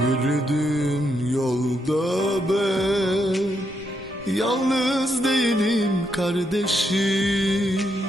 Yürüdüğüm yolda ben Yalnız değilim kardeşim.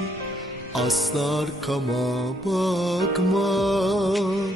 Asla arkama bakmam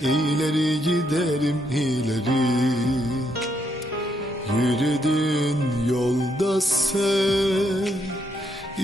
İleri giderim ileri. Yürüdüğün yolda sen.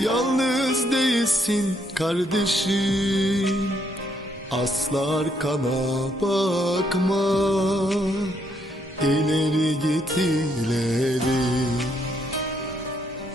Yalnız değilsin kardeşim Asla arkana bakma İleri git ileri.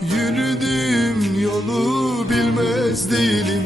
Yürüdüğüm yolu bilmez değilim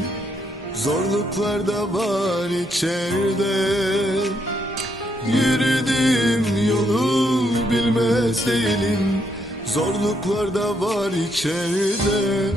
Zorluklar da var içeride. Yürüdüğüm yolu bilmez değilim Zorluklar da var içeride.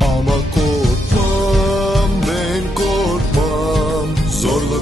Ama korkmam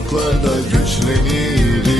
Zorluklarda güçlenirim.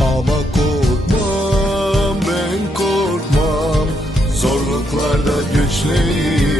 Ama korkmam ben korkmam. Zorluklarda güçlenirim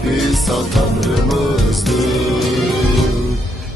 Sal Tanrımızdır.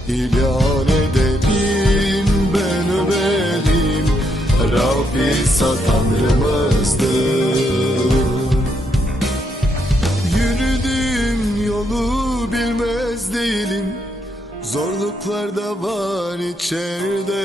İlan edelim ben överim Rabbi sal Tanrımızdır. Yürüdüğüm yolu bilmez değilim. Zorluklar da var içeride.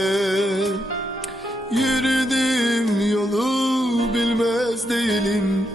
Yürüdüğüm yolu bilmez değilim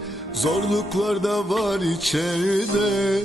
Zorluklar da var içeride.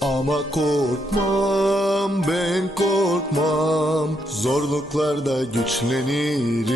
Ama korkmam ben korkmam. Zorluklarda güçlenirim.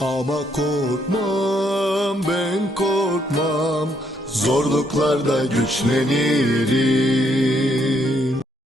Ama korkmam ben korkmam. Zorluklarda güçlenirim